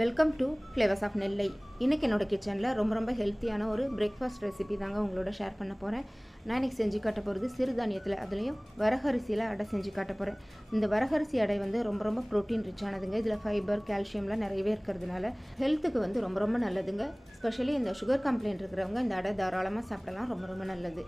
Welcome to flavours of Nellai இன்றைக்கி என்னோட கிச்சனில் ரொம்ப ரொம்ப ஹெல்த்தியான ஒரு பிரேக்ஃபாஸ்ட் ரெசிபி தாங்க உங்களோட ஷேர் பண்ண போகிறேன் நான் இன்றைக்கி செஞ்சு காட்ட போகிறது சிறுதானியத்தில் அதுலேயும் வரகரிசியில் அடை செஞ்சு காட்ட போகிறேன் இந்த வரகரிசி அடை வந்து ரொம்ப ரொம்ப ப்ரோட்டீன் ரிச்சானதுங்க இதில் ஃபைபர் கால்சியம்லாம் நிறையவே இருக்கிறதுனால ஹெல்த்துக்கு வந்து ரொம்ப ரொம்ப நல்லதுங்க. ஸ்பெஷலி இந்த சுகர் கம்ப்ளைண்ட் இருக்கிறவங்க இந்த அடை தாராளமாக சாப்பிடலாம். ரொம்ப ரொம்ப நல்லது.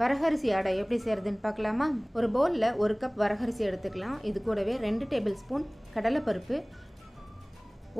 வரகரிசி அடை எப்படி செய்கிறதுன்னு பார்க்கலாமா? ஒரு பவுலில் ஒரு கப் வரகரிசி எடுத்துக்கலாம். இது கூடவே ரெண்டு டேபிள் ஸ்பூன் கடலைப்பருப்பு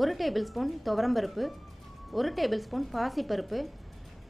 ஒரு டேபிள் ஸ்பூன் துவரம்பருப்பு ஒரு டேபிள் ஸ்பூன் பாசிப்பருப்பு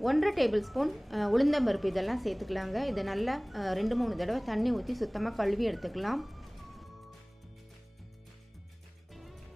ஒன்றரை டேபிள் ஸ்பூன் உளுந்தம்பருப்பு இதெல்லாம் சேர்த்துக்கலாங்க. இதை நல்லா ரெண்டு மூணு தடவை தண்ணி ஊற்றி சுத்தமாக கழுவி எடுத்துக்கலாம்.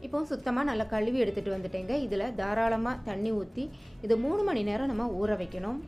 இப்போ சுத்தமாக நல்லா கழுவி எடுத்துகிட்டு வந்துட்டேங்க. இதில் தாராளமாக தண்ணி ஊற்றி இது மூணு மணி நேரம் நம்ம ஊற வைக்கணும்.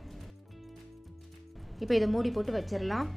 இப்போ இதை மூடி போட்டு வச்சிடலாம்.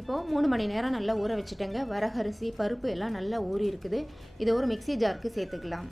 இப்போது மூணு மணி நேரம் நல்லா ஊற வச்சுட்டேங்க. வரகரிசி பருப்பு எல்லாம் நல்லா ஊறி இருக்குது. இதை ஒரு மிக்ஸி ஜாருக்கு சேர்த்துக்கலாம்.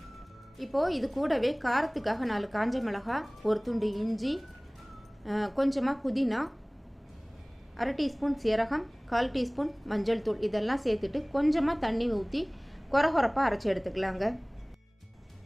இப்போது இது கூடவே காரத்துக்காக நாலு காஞ்ச மிளகாய் ஒரு துண்டு இஞ்சி கொஞ்சமாக புதினா அரை டீஸ்பூன் சீரகம் கால் டீஸ்பூன் மஞ்சள் தூள் இதெல்லாம் சேர்த்துட்டு கொஞ்சமாக தண்ணி ஊற்றி கொரகொரப்பாக அரைச்சி எடுத்துக்கலாங்க.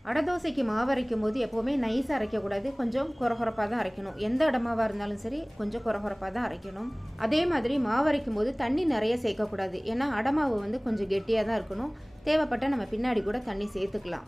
அடை தோசைக்கு மாவு அரைக்கும் போது எப்போவுமே நைஸாக அரைக்கக்கூடாது. கொஞ்சம் குறகுறப்பாக தான் அரைக்கணும். எந்த இடமாவாக இருந்தாலும் சரி கொஞ்சம் குறகுறப்பாக தான் அரைக்கணும். அதே மாதிரி மாவு அரைக்கும் போது தண்ணி நிறைய சேர்க்கக்கூடாது. ஏன்னா அடமாவு வந்து கொஞ்சம் கெட்டியாக தான் இருக்கணும். தேவைப்பட்ட நம்ம பின்னாடி கூட தண்ணி சேர்த்துக்கலாம்.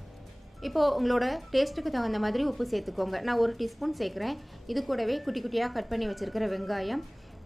இப்போது உங்களோட டேஸ்ட்டுக்கு தகுந்த மாதிரி உப்பு சேர்த்துக்கோங்க. நான் ஒரு டீஸ்பூன் சேர்க்குறேன். இது கூடவே குட்டி குட்டியாக கட் பண்ணி வச்சுருக்கிற வெங்காயம்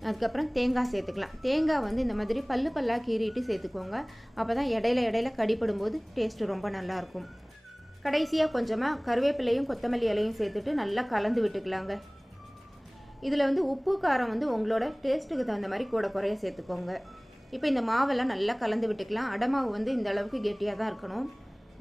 அதுக்கப்புறம் தேங்காய் சேர்த்துக்கலாம். தேங்காய் வந்து இந்த மாதிரி பல்லு பல்லாக கீறிட்டு சேர்த்துக்கோங்க. அப்போ தான் இடையில இடையில கடிப்படும் போது டேஸ்ட்டு ரொம்ப நல்லாயிருக்கும் கடைசியாக கொஞ்சமாக கருவேப்பிலையும் கொத்தமல்லி இலையும் சேர்த்துட்டு நல்லா கலந்து விட்டுக்கலாங்க. இதில் வந்து உப்பு காரம் வந்து உங்களோட டேஸ்ட்டுக்கு தகுந்த மாதிரி கூட குறைய சேர்த்துக்கோங்க. இப்போ இந்த மாவெல்லாம் நல்லா கலந்து விட்டுக்கலாம். அடமாவு வந்து இந்த அளவுக்கு கெட்டியாக தான் இருக்கணும்.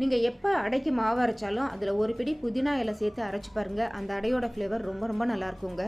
நீங்கள் எப்போ அடைக்கு மாவு அரைச்சாலும் அதில் ஒரு பிடி புதினா இலை சேர்த்து அரைச்சி பாருங்கள் அந்த அடையோட ஃப்ளேவர் ரொம்ப ரொம்ப நல்லாயிருக்குங்க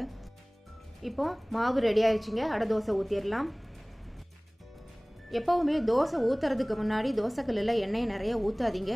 இப்போது மாவு ரெடி ஆயிடுச்சுங்க அடை தோசை ஊற்றிடலாம் எப்போவுமே தோசை ஊற்றுறதுக்கு முன்னாடி தோசைக்கல்லில் எண்ணெயை நிறைய ஊற்றாதீங்க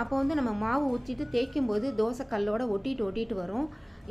அப்போ வந்து நம்ம மாவு ஊற்றிட்டு தேய்க்கும் போது தோசை கல்லோட ஒட்டிட்டு ஒட்டிட்டு வரும்.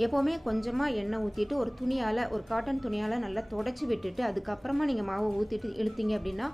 எப்போவுமே கொஞ்சமாக எண்ணெய் ஊற்றிட்டு ஒரு துணியால் ஒரு காட்டன் துணியால் நல்லா தொடச்சி விட்டுட்டு அதுக்கப்புறமா நீங்கள் மாவு ஊற்றிட்டு இழுத்தீங்க அப்படின்னா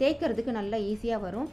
தேய்க்கிறதுக்கு நல்லா ஈஸியாக வரும்.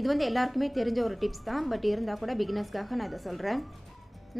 இது வந்து எல்லாருக்குமே தெரிஞ்ச ஒரு டிப்ஸ் தான். பட் இருந்தால் கூட பிகினர்ஸ்க்காக நான் இதை சொல்கிறேன்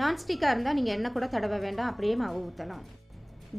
நான்ஸ்டிக்காக இருந்தால் நீங்கள் எண்ணெய் கூட தடவ வேண்டாம். அப்படியே மாவு ஊற்றலாம்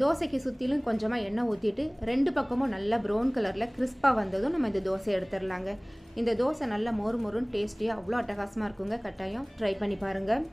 தோசைக்கு சுற்றிலும் கொஞ்சமாக எண்ணெய் ஊற்றிட்டு ரெண்டு பக்கமும் நல்லா ப்ரௌன் கலரில் கிறிஸ்பாக வந்ததும் நம்ம இந்த தோசை எடுத்துடலாங்க. இந்த தோசை நல்லா மொறு மொறுன்னு டேஸ்டியாக அவ்வளோ அட்டகாசமாக இருக்குங்க. கட்டாயம் ட்ரை பண்ணி பாருங்கள்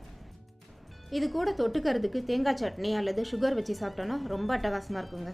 இது கூட தொட்டுக்கிறதுக்கு தேங்காய் சட்னி அல்லது சுகர் வச்சு சாப்பிட்டோன்னா ரொம்ப அட்டகாசமாக இருக்குங்க.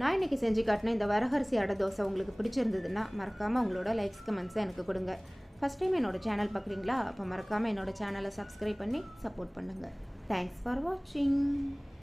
நான் இன்றைக்கி செஞ்சு காட்டின இந்த வரகரிசி அடை தோசை உங்களுக்கு பிடிச்சிருந்ததுன்னா மறக்காமல் உங்களோட லைக்ஸ் கமெண்ட்ஸை எனக்கு கொடுங்க. ஃபஸ்ட் டைம் என்னோடய சேனல் பார்க்குறீங்களா அப்போ மறக்காமல் என்னோடய சேனலை சப்ஸ்கிரைப் பண்ணி சப்போர்ட் பண்ணுங்கள் தேங்க்ஸ் ஃபார் வாட்சிங்